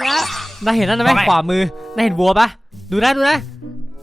เนี่ยนายเห็นนั่นไหมว่าไงขวามือนายเห็นวัวปะดูนะดูนะ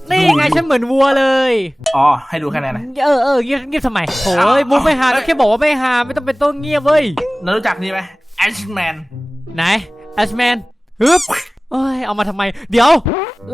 นี่ไงฉันเหมือนวัวเลยอ๋อให้ดูแค่นั้นนะเออเออเงียบเงียบทำไมโถ่เอาเอ้ยมุกไม่หาเอ้ก็ยแค่บอกว่าไม่หาไม่ต้องเป็นต้องเงียบเว้ยแล้วรู้จักนี่ไหมแอชแมนไหนแอชแมนฮึบ เอ้ยเอามาทำไม เดี๋ยว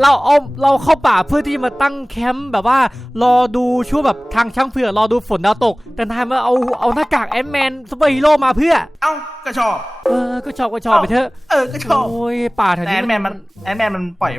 เราเอาเราเข้าป่าเพื่อที่จะมาตั้งแคมป์แบบว่ารอดูช่วงแบบทางช่างเผื่อรอดูฝนดาวตก แต่นายมาเอาเอาหน้ากากแอนแมนซูเปอร์ฮีโร่มาเพื่อ เอ้าก็ชอบ เออก็ชอบก็ชอบไปเถอะเออก็ชอบโอ้ยป่าแถวแต่นี้แอนแมนมันแอนแมนมันปล่อย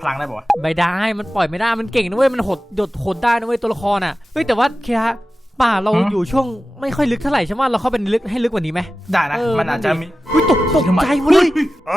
พลังได้ป่าวะไม่ได้มันปล่อยไม่ได้มันเก่งนะเว้ยมันหดหดหดได้นะเว้ยตัวละครอะเฮ้ยแต่ว่าเคียะ ป่าเราหืมอยู่ช่วงไม่ค่อยลึกเท่าไหร่ใช่ไหมเราเข้าไปลึกให้ลึกกว่านี้ไหมได้นะเออมันอาจจะมีอุ้ยตกตกใจหมดเลยเอ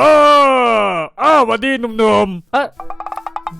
ออ้าวสวัสดีหนุ่มเออ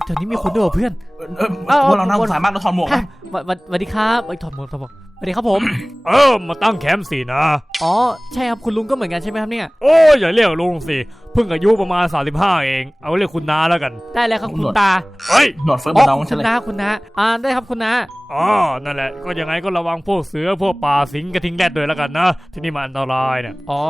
แถวนี้มีคนด้วยเหรอเพื่อนเออเออพวกเราน่าสงสารมากเราถอดหมวกไหมฮะสวัสสวัสสวัสดีครับไอ้ยถอดหมวกถอดหมวก สวัสดีครับผมๆเออ มาตั้งแคมป์สินะ อ๋อ ใช่ครับคุณลุงก็เหมือนกันใช่ไหมครับเนี่ย โอ้ยอย่าเรียกลุงสิ เพิ่งอายุประมาณ 35 เอง เอาเรียกคุณนาแล้วกัน ได้แล้วครับคุณตาเฮ้ยหนวดเฟิร์สอ๋มาอน้องคุฉันณเลยน้าคุณน้าอ่าได้ครับคุณน้าอ๋อ นั่นแหละ ก็ยังไงก็ระวังพวกเสือพวกป่าสิงกระทิงแรดด้วยแล้วกันนะ ที่นี่มันอันตรายเนี่ย อ๋อ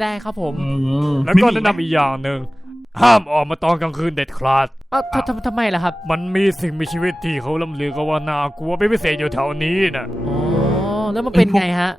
ได้ครับผมอืมแล้วก็แนะนำอีกอย่างหนึ่งห้ามออกมาตอนกลางคืนเด็ดขาดเอ้าทำทำทำไมล่ะครับ มันมีสิ่งมีชีวิตที่เขาล่ำลือกันว่าน่ากลัวเป็นพิเศษอยู่แถวนี้นะอ๋อ แล้วมันเป็นไงฮะ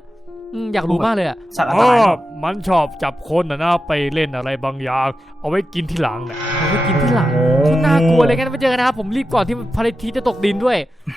อืมอยากรู้มากเลยอะสัตว์อันอ๋ตอรายครับมันชอบจับคนนะนะไปเล่นอะไรบางอย่างเอาไว้กินที่หลังน่ะผมไปกินที่หลังคุณน่ากลัวเลยงั้นไปเจอกันนะครับผมรีบก่อนที่พระอาทิตย์จะตกดินด้วย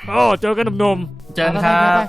อ๋อเจอกันหนุ่มเจอกันครัไปไปบไป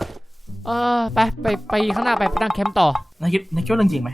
เออไปไปไปข้างหน้าไปไปตั้งแคมป์ต่อนายคิดนายคิดว่าเรื่องจริงไหม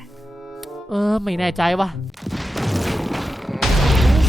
เออไม่แน่ใจว่ะ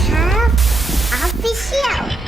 have official.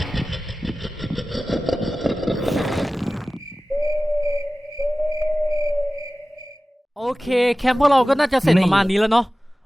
เคแคมป์พวกเราก็น่าจะเสร็จประมาณนี้แล้วเนาะ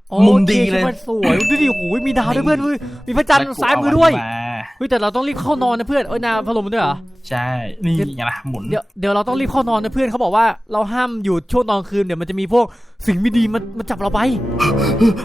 โอมุมเคดีเลยคิว่าสวยดูดิโอ้ยมีดาวด้วยเพื่อนเว้ยมีพระจันทร์ซ้ายมือด้วยมาเฮ้ยแต่เราต้องรีบเข้านอนนะเพื่อนเอ้ยนาพัดลมมันด้วยเหรอใช่นี่ไงล่ะหมุนเดี๋ยวเดี๋ยวเราต้องรีบเข้านอนนะเพื่อนเขาบอกว่าเราห้ามอยู่ช่วงตอนคืนเดี๋ยวมันจะมีพวกสิ่งไม่ดีมันมันจับเราไป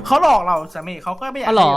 เขาหลอกเราสามีเขาก็ไม่อยากอ๋อเหรอ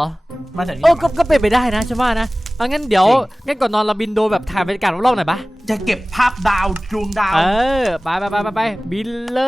มาจากนี้เออก็ก็เป็นไปได้นะใช่ไหมนะ เอางั้นเดี๋ยวงั้นก่อนนอนเราบินโดรนแบบถ่ายบรรยากาศรอบๆหน่อยปะจะเก็บภาพดาวดวงดาว เออไปไปไปไปไปบินเล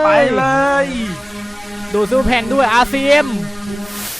ย ไปเลย ดูซูแพนด้วย RCM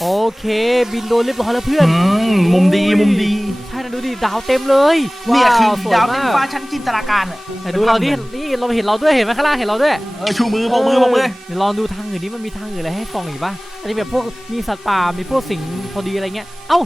โอเค บินโดรนเรียบร้อยแล้วเพื่อนอืมมุมดีมุมดีใช่นะดูดิดาวเต็มเลยเนี่ยคือว้าวสวยดาวมาเต็มกฟ้าชั้นจินตนาการอะแต่ดูเราดินี่เราเห็นเราด้วยเห็นไหมข้างล่างเห็นเราด้วยเออชูมือบอกมือบอกมือเดี๋ยวลองดูทางอื่นนี้มันมีทางอื่นอะไรให้ส่องอีกป่ะอันนี้แบบพวกมีสัตว์ป่ามีพวกสิ่งพอดีอะไรเงี้ยเอ้า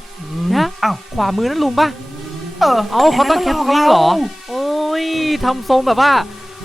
นะอ้าวขวามือนั่นลุงป่ะเออเอาเขาตั้งแคมป์ตรงนี้เหรอโอ้ยทำทรงแบบว่า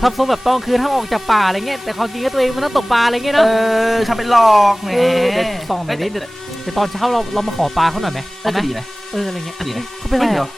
ทำทรงแบบตอนคืนห้ามออกจากป่าอะไรเงี้ยแต่ความจริงก็ตัวเองมันต้องตกปลาอะไรเงี้ยเอเนาะอทำเป็นหลอกแหมเออเดี๋ยวส่องหน่อยดิเดี๋ยวเดี๋ยวตอนเช้าเราเรามาขอปลาเขาหน่อยไหมเอเอาอไหมก็ดีนะ เอออะไรเงี้ยก็ดีนะ เขาเป็นอะไรเดี๋ยวอะ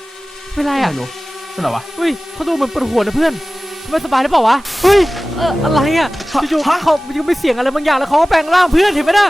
เป็นอะไรอะไม่รู้เป็นไรวะเฮ้ยเขาดูเหมือนปวดหัวนะเพื่อนเขาไม่สบายหรือเปล่าวะเฮ้ยเอออะไรอะอยู่ๆเขาอยู่ไม่เสียงอะไรบางอย่างแล้วเขาก็แปลงร่างเพื่อนเห็นไหมน่ะ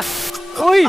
เฮ้ย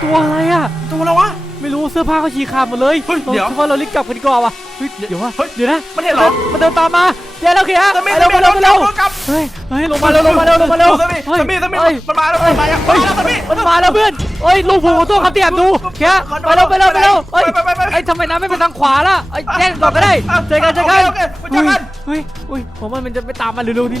ตัวอะไรอะตัวแล้ววะ ไม่รู้เสื้อผ้าเขาฉีกขาดหมดเลยเฮ้ยเราเดี๋ยวคิดว่าเรารีบกลับกันดีกว่าวะเฮ้ยเดี๋ยววะเฮ้ยเดี๋ยวนะมันเห็นเหรอมันเดินตามมาเดี๋ยวแล้วเขียสามีไปเร็วไปเร็วไปเร็วกลับเฮ้ยเฮ้ยลงมาเร็วลงมาเร็วลงมาเร็วสามีเฮ้ยสามีสามีเฮ้ยมันมาแล้วมันมาแล้วเฮ้ยมาแล้วสามีมันมาแล้วเพื่อนเฮ้ยลูกผมขอโทษครับที่แอบดูเขียไปเร็วไปเร็วไปเร็วเฮ้ยไปไปไปไปไอ้ยทำไมน้ำไม่ไปทางขวาล่ะไอ้ยแย่งก่อนก็ได้เจอกันเจอกันโอเคโอเคเจอกันเฮ้ยเฮ้ยผมว่ามันจะไปตามมาเร็วๆนี้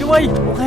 ด้วยโอเค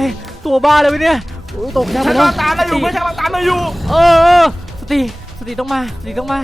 ตัวบ้าเลยวะเนี่ยโอ้ยตกใจหมฉัดนแล้วตามเราอยู่เพื่อนฉันตามเราอยู่เออเออสติสติต้องมาสติต้องมา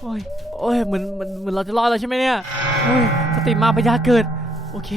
โอ้ยโอ้ยเหมือนเหมือนเหมือนเราจะรอดแล้วใช่ไหมเนี่ยโอ้ยสติมาพยาเกิด โอเค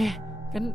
งั้น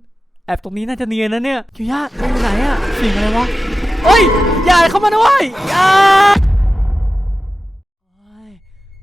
แอบตรงนี้น่าจะเนียนนะเนี่ยคิวยะมันอยู่ไหนอะเสิ่งอะไรวะเฮ้ยอย่าเข้ามานะเว้ยอย่าโอ้ย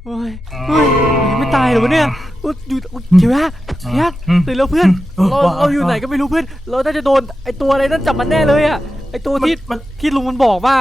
โอ้ยโอ้ยยังไม่ตายเหรอวะเนี่ยโอ้ยอยู่โอ้ยคิวยะคิวยะตื่นแล้วเพื่อนเราเราอยู่ไหนก็ไม่รู้เพื่อน เราน่าจะโดนไอตัวอะไรนั่นจับมันแน่เลยอะไอตัวที่มันที่ลุงมันบอกว่า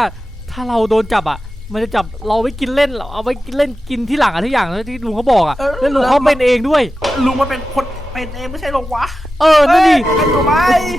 ถ้าเราโดนจับอะ มันจะจับเราไว้กินเล่นเราเอาไว้กินเล่นกินที่หลังอะทุกอย่างแล้วที่ลุงเขาบอกอะเออ แล้วลุงเขาเป็นเองด้วย ลุงมันเป็นคนเป็นเองไม่ใช่หรอวะเออนั่นดิเอ้ยเป็นตัวไหม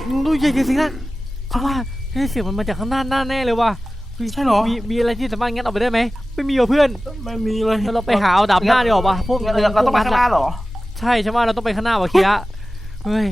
ลุงดูใหญ่ๆสินะเพราะว่าให้เสียงมันมาจากข้างหน้าหน้าแน่เลยว่ะเฮ้ยใช่เหรอมีมีอะไรที่สามารถงัดออกไปได้ไหมไม่มีว่ะเพื่อนไม่มีเลยแล้วเราไปหาเอาดาบหน้าดีกว่าว่ะพวกเราเราต้องไปข้างหน้าเหรอใช่ใช่ไหมเราต้องไปข้างหน้าว่ะเคียะเฮ้ย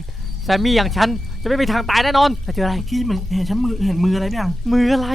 แซมมี่อย่างฉันจะไม่มีทางตายแน่นอนถ้าเจออะไรพี่มันเห็นฉันมือเห็นมืออะไรบ้างมืออะไร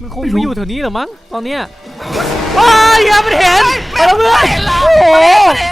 มันคงไม่รู้ไม่อยู่แถวนี้หรอมั้งตอนเนี้ยว้ายอย่ามันเห็นไปแล้วเพื่อนโอ้โห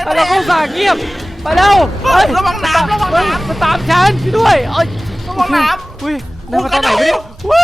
ไปแล้วเข้าสากเงียบไปแล้วเฮ้ยระวังน้ำระวังน้เฮ้ยมันตามฉันช่วยด้วยเอ้ยำระวังน้อุ้ยนั่นมาตอนไหนวะเนี่ยว้า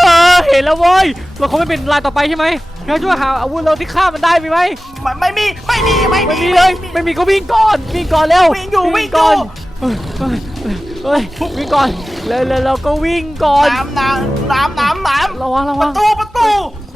เห็นแล้วเว้ยเราคงไม่เป็นรายต่อไปใช่ไหมงั้นช่วยหาอาวุธเราที่ฆ่ามันได้มีไหมไม่ไม่มีไม่มีไม่ไม่มีมีเลยไม่มีก็วิ่งก่อนวิ่งก่อนเร็ววิ่งอยู่วิ่งอยู่ก่อนเฮ้ยเฮ้ยเฮ้ยวิ่งก่อนเร็วเร็วเราก็วิ่งก่อนน้ำน้ำน้ำน้ำน้ำระวังระปวัระงตูประตู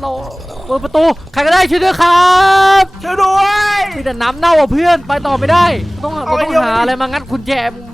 เราเปิดประตูใครก็ได้ช่วยด้วยครับช่วยด้วยมีแต่น้ำเน่าอะเพื่อนไปต่อไม่ได้ ต้องเราเอาต้องไว้เดี๋ยวหาอะไรมางัดกุญแจ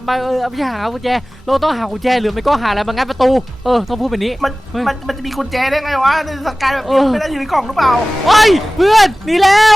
มาเออไม่ใช่หากุญแจเราต้องหากุญแจหรือไม่ก็หาอะไรมางัดประตูเออต้องพูดแบบนี้มันเฮ้ยมันมันจะมีกุญแจได้ไงวะในสกายแบบเอนี้อไม่ได้อยู่ในกล่องหรือเปล่าโอ้ยเพื่อนหนีแล้ว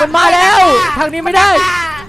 มันมาแล้ว ทางนี้ไม่ได้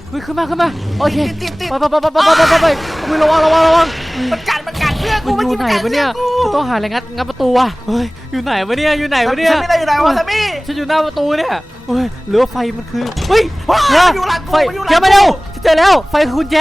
เฮ้ยขึ้นมาขึ้นมาโอเคติดติดติด ไปไปไปไปไปไปไปไปเฮ้ยระวังระวังระวังมันกัดมันกัดเสื้อกูมันอยู่ไหนกัดวะเนี่ยสื้อกูต้องหาอะไรงัดงัดประตูอะเฮ้ยอยู่ไหนวะเนี่ยอยู่ไหนวะเนี่ยฉันไม่ได้อยู่ไหนวะสามี ฉันอยู่หน้าประตูเนี่ยเฮ้ยหรือว่าไฟมันคือเฮ้ยว้าวเดี๋ยวอยู่หลังกูไฟอยู่หลังเดี๋ยวมาเร็วกูฉันเจอแล้วไฟคือกุญแจ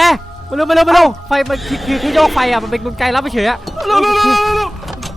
มาเร็วมาเร็วมาเร็วไฟมันคือคือคือโยกไฟอะมันเป็นกลไกรับไปเฉยอะ เร็วเร็วเร็วเร็วเร็ว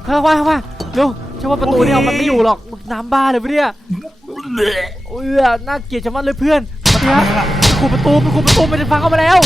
เข้ามาเข้ามาเร็วฉันว่าประตูเนี่ยมันไม่อยู่หรอกน้ำบ้าเลยวะเนี่ยเออน่าเกลียดจังมันเลยเพื่อนเนี่ยมัน ขู่ประตูมันขู่ประตูมันจะพังเข้ามาแล้ว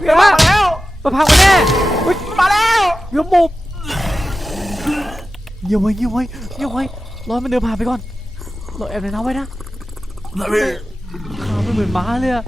เดี๋ยวมามาแล้วมันพังมาแน่เฮ้ยมาแล้วเดี๋ยวมุบเงียบไว้เงียบไว้เงียบไว้รอให้มันเดินผ่านไปก่อนเราแอบในน้ำไว้นะสามีขามันเหมือนม้าเลยอะ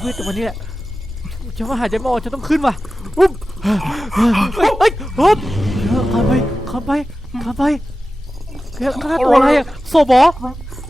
เฮ้ยแต่วันนี้แหละฉันว่าหายใจไม่ออกฉันต้องขึ้นว่ะอุ๊บเฮ้ยเฮ้ยฮึบเออขับไปขับไปขับไปแค่ข้าตัวอะไรอะโซบอ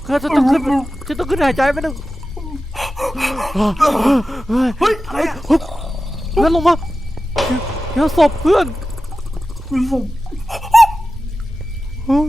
ข้าจะต้องขึ้นจะต้องขึ้นหายใจไม่ต้อง เฮ้ยเฮ้ยอะไรอะฮึบงั้นลงมาเดี๋ยวศพเพื่อนมีผมเฮ้ย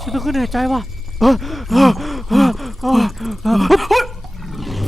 ฉันต้องขึ้นหายใจว่ะเฮ้ยเฮ้ยเฮ้ยเฮ้ยเฮ้ย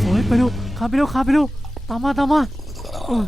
โอ้ยไปดูข้ามไปดูข้ามไปดูตามมาตามมาเออ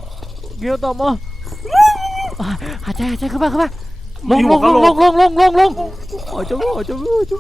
เกี่ยวตามมาอะหายใจหายใจเข้ามาเข้ามาลงลงลงลงลงลงลงลงโอ้ยจังโอ้ยจังโอ้ยจัง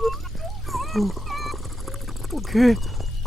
โอเค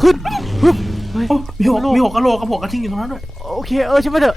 ขึ้นฮึบเฮ้ยโอ้มีหัวมีหัวกะโหลกกับหัวกระทิงอยู่ตรงนั้นด้วยโอเคเออใช่ไหมเถอะ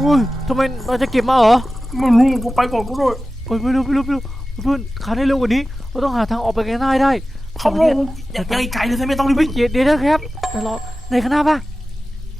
อุ้ยทำไมเราจะเก็บมาเหรอไม่รู้กูไปก่อนกูด้วยโอ้ยไม่รู้ไม่รู้ไม่รู้เพื่อนขาได้เร็วกว่านี้เราต้องหาทางออกไปกันได้ได้เขาลงยังยังอีกไกลเลยใช่ไหมต้องรีบเฮ้ยวิ่งเดี๋ยวเดี๋ยวนะครับแต่รอในข้างหน้าป่ะ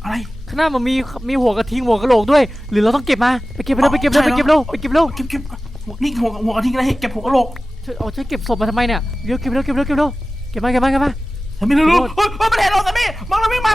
อะไรข้างหน้ามันมีมีหัวกระทิงหัวกระโหลกด้วย หรือเราต้องเก็บมาไปเก็บไปเร็วไปเก็บเร็วไปเก็บเร็วไปเก็บเร็วเก็บเก็บหัวนี่หัวหัวกระทิงอะไรเก็บหัวกะโหลกช่วยเอาช่วยเก็บศพมาทำไมเนี่ยเดี๋ยวเก็บเร็วเก็บเร็วเก็บเร็วเก็บมาเก็บมาเก็บมา สามีเร็วๆเฮ้ยเฮ้ยมันเห็นเราสามีมองเราวิ่งมา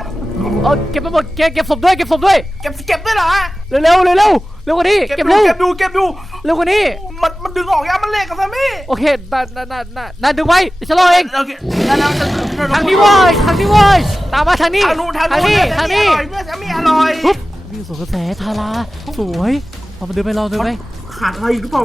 เอาเก็บมาหมดเก็บเก็บศพด้วยเก็บศพด้วยเก็บเก็บด้วยเหรอเร็วเร็วเร็วเร็วเร็วกว่านี้เก็บเก็บดูเร็วเก็บดูเก็บดูเร็วกว่านี้มันมันดึงออกยังมันเละกับสามีโอเคน่าน่าน่าน่าน่าดึงไว้เดี๋ยวฉันรอเองโอเคแล้วแล้วจะทางนี้เว้ยทางนี้เว้ยตามมาทางนี้ทางนู้นทางทางนู้นนี้เนื้อทางสามีนี้อร่อยเนื้อสามีอร่อยปุ๊บวิ่งสวนกระแสทาราสวยเอามาเดินไปลองเดินไปขาดอะไรอีกหรือเปล่า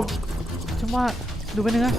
ฉันว่า ดูไปนึงนะ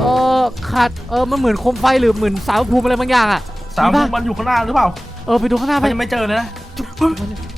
เออขาดเออมันเหมือนโคมไฟหรือเหมือนสาวภูมิอะไรบางอย่างอะสามป่ะมันอยู่ข้างหน้าหรือเปล่าเออไปดูข้างหน้าไปมันยังไม่เจอเลยนะเฮ้ย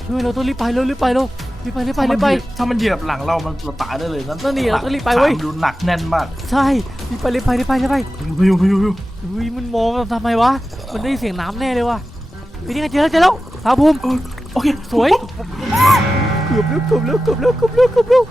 ช่วยเราต้องรีบไปเร็วรีบไปเร็วรีบไปรีบไปรีบไปถ้ามันเหยียบหลังเรามันเราตายได้เลยนะนั่นนี่เราต้องรีบไปเว้ยขาดูหนักแน่นมากใช่รีบไปรีบไปรีบไปรีบไปพยูพยูพยูเฮ้ยมันมองเราทำไมวะมันได้ยินเสียงน้ำแน่เลยว่ะไปนี่กันเจอแล้วเจอแล้วสาวภูมิเออโอเคสวยเกือบแล้วเกือบแล้วเกือบแล้วเกือบแล้วเกือบแล้ว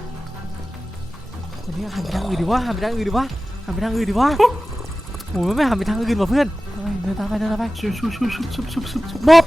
วันนี้หันไปทางอื่นดีวะหันไปทางอื่นดีวะหันไปทางอื่นดีวะโอ้ยไม่หันไปทางอื่นว่ะเพื่อนเฮ้ยเดินตามไปเดินตามไปชูชูชูชูชูชูชูชูหมบ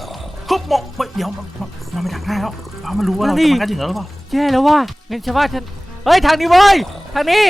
ฮึบหมกเฮ้ยเดี๋ยวมันมันมันไม่ดักได้แล้วเรามันรู้ว่าเรานั่นดิจะมากันถึงแล้วหรือเปล่าแย่แล้วว่ะงั้นฉันว่าฉันเฮ้ยทางนี้เว้ยทางนี้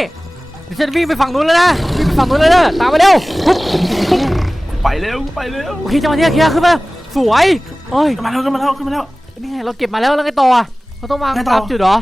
เดี๋ยวฉันวิ่งไปฝั่งนู้นแล้วนะวิ่งไปฝั่งนู้นเลยเด้อตามมาเร็วปุ๊บไปเร็วไปเร็วโอเคจังหวะนี้เคลียร์ขึ้นมาสวยเอ้ยขึ้นมาแล้วขึ้นมาแล้วขึ้นมาแล้วนี่ไงเราเก็บมาแล้วแล้วไงต่ออะเราต้องวางไงต่อตามจุดเหรอ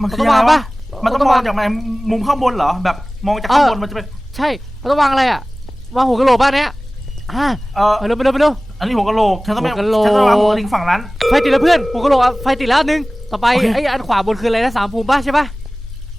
มันเราคือต้องยังวางไงปะวะ มันต้องมองจากไหนมุมข้างบนเหรอ แบบมองจากข้างบนมันจะเป็นใช่เราต้องวางอะไรอะวางหัวกะโหลกบ้านเนี้ยอ่าเออไปเร็วไปเร็วไปเร็วอันนี้หัวกะโหลกฉันต้องไปหัวกะโหลกฉันต้องวางหัวกระดิ่งฝั่งนั้นไฟติดแล้วเพื่อนหัวกะโหลกอะไฟติดแล้วอันนึงต่อไปโอเคไอ้อันขวาบนคืออะไรนะสามภูมิป่ะใช่ป่ะ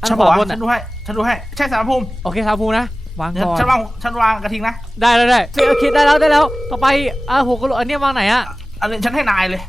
อันฉันขบอกวาว่าบนฉัอะนดูให้ฉันดูให้ใช่สารภูมิโอเคสามภูมินะวางก่อนฉันวางฉันวางกระทิงนะได้ได้ได้โอเคได้แล้วได้แล้ว ต่อไปอ่าหัวกะโหลกอันเนี้ยวางไหนอะอันนี้ฉันให้นายเลย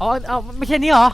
อ๋อเอาไม่ใช่นี่เหรอ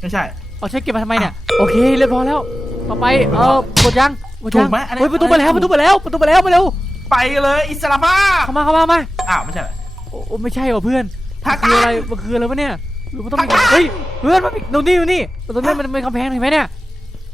ไม่ใช่ เอาใช้เก็บมาทำไมเนี่ยโอเคเรียบร้อยแล้ว ต่อไปเออกดยังกดถูยังกไหมอันนี้ เฮ้ยประตูมาแล้วประตูมาแล้วประตูมาแล้วมาเร็วไปเลยอิสระภาพเข้ามาเข้ามามาอ้าวไม่ใช่เหรอ โอ้โอ้ไม่ใช่ว่ะเพื่อนทามันงคือการอะไรมันคืออะไรวะเนี่ยหรือมันต้องมีทางการเฮ้ยเพื่อนมันมีตรงนี้ตรงนี้ตรงนี้มันเป็นกำแพงเห็นไหมเนี่ย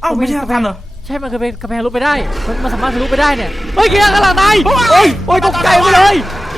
เอ้าไม่ใช่ทางการเหรอ ใช่ มันคือเป็นกำแพงลุกไปได้ มันมันสามารถทะลุไปได้เนี่ย เฮ้ยเกียร์กำลังตายโอ้ย โอ้ยตกใจไปเลย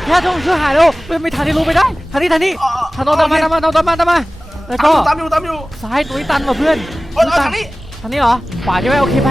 แค่ต้องช่วยหาเร็วไม่ไม่ทางนี้ลุกไปได้ ทางนี้ ทางนี้ อ๋อทางโน้นตามมาตามมาตามมาตามมา แล้วตาก็มอยู่ตามอยู่ตามอยู่ซ้ายตรงนี้ตันว่ะเพื่อนโอ้ยเอาทางนี้ทางนี้เหรอขวาใช่ไหมโอเคไป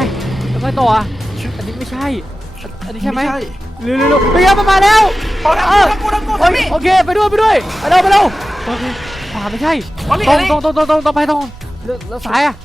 แล้วก็ต่ออะอันนี้ไม่ใช่ อันอันนี้ใช่ไหมไม่ใช่เร็วเร็วเร็วเฮ้ยมันมาแล้วเอาทำกูทำกูทำกูเฮ้ยทำนี่โอเคไปด้วยไปด้วยไปเร็วไปเร็วโอเคขวาไม่ใช่เอานี่ตรงเอานี่ตรงตรงตรงตรงตรงไปตรงแล้วแล้วซ้ายอะ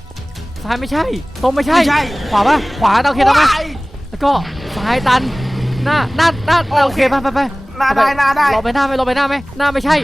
ซ้ายไม่ใช่ ตรงไม่ใช่ไม่ใช่ขวาปะขวาโอเคตรงไหมว้ายแล้วก็ซ้ายตันหน้าหน้าหน้าโอเคโอเคไปไปไปหน้าได้หน้าได้เราไปหน้าไหมเราไปหน้าไหมหน้าไม่ใช่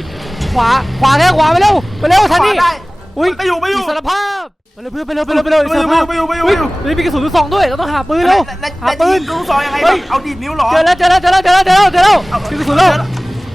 ขวาขวาแล้วขวาไปเร็วไปเร็วทันนี่ขวาได้อุ้ยไปอยู่ไปอยู่อิสารภาพไปเร็วเพื่อนไปเร็วไปเร็วไปเร็วอิสารภาพไปอยู่ไปอยู่อุ้ยไปอยู่เฮ้ยมีกระสุนลูกซองด้วยเราต้องหาปืนเร็วแล้วหาแล้วปืนยิงลูกซองยังไงเฮ้ยเอาดีดนิ้วเหรอเจอแล้วเจอแล้วเจอแล้วเจอแล้วเจอแล้วเจอแล้วเอามีกระสุนแล้ว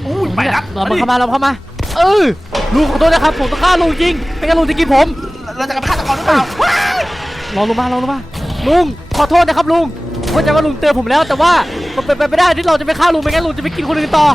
อู้ยไปนัดเรามาเข้ามาเราเข้ามาเออลุงขอโทษนะครับผมต้องฆ่าลุงจริงไม่งั้นลุงจะกินผมเราจะกลับไปฆาตกรหรือเปล่าว้ายลองลงมาลองลงมาลุงขอโทษนะครับลุงเข้าใจว่าลุงเตือนผมแล้วแต่ว่ามันเป็นไปไม่ได้ที่เราจะไปฆ่าลุงไม่งั้นลุงจะไปกินคนอื่นต่อ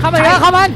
เข้ามาแล้วเข้ามัน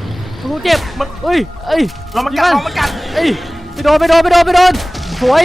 ลุงเจ็บมันเอ้ยเอ้ยเรามันยิกัดงเรามันกัด เอ้ยไม่โดนไม่โดนไม่โดนไม่โดนสวย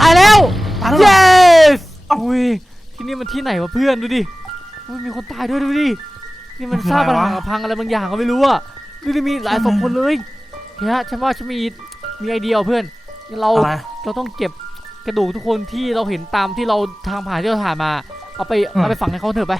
ตายแล้วตายแล้วเหรอ yes เอ้าอุ้ยที่นี่มันที่ไหนวะเพื่อนดูดิอุ้ยมีคนตายด้วยดูดินี่มันสร้างปัญหาพังอะไรบางอย่างก็ไม่รู้อะดูดิมีหลายศพคนเลยเนี่ยฉันว่าฉันมีมีไอเดียว่ะเพื่อนงั้นเรา อะไรเราต้องเก็บกระดูกทุกคนที่เราเห็นตามที่เราทางผ่านที่เราผ่านมา เอาไปอืมเอาไปฝังในเขาเถอะไป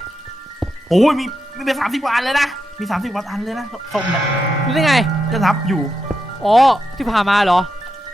โอ้ยมีมีเป็นสามสิบกว่าอันเลยนะ มีสามสิบกว่าอันเลยนะศพเนี่ยรู้ได้ไง จะนับอยู่ อ๋อ ที่ผ่านมาเหรอ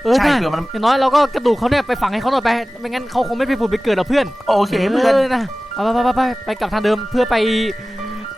เออใช่น่ะเผื่อมัน อย่างน้อยเราก็กระดูกเขาเนี่ยไปฝังให้เขาหน่อยไป ไม่งั้นเขาคงไม่ไปผุดไปเกิดหรอกเพื่อนโอเคเพื่อนนะเอาไปไปไปไปไปกลับทางเดิมเพื่อไป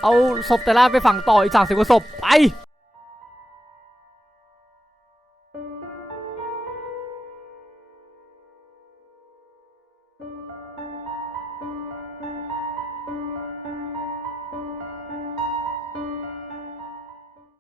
เอาศพแต่ละไปฝังต่ออีกสามสิบกว่าศพไป